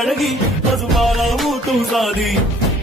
பழகி பசுபால ஊட்டும் சாதி.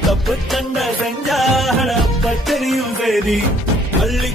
தப்பு தண்ட செஞ்சா சேதி தெரியும்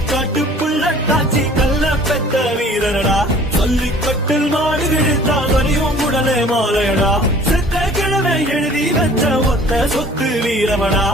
காட்டு புள்ள புள்ளட்டாச்சி கல்ல பெத்த வீரரடா சொல்லி கட்டில் மாடு கிழித்தா வரியும் உடனே மாலையடா. செத்த கிழமை எழுதி வச்ச ஒத்த சொத்து வீரமடா.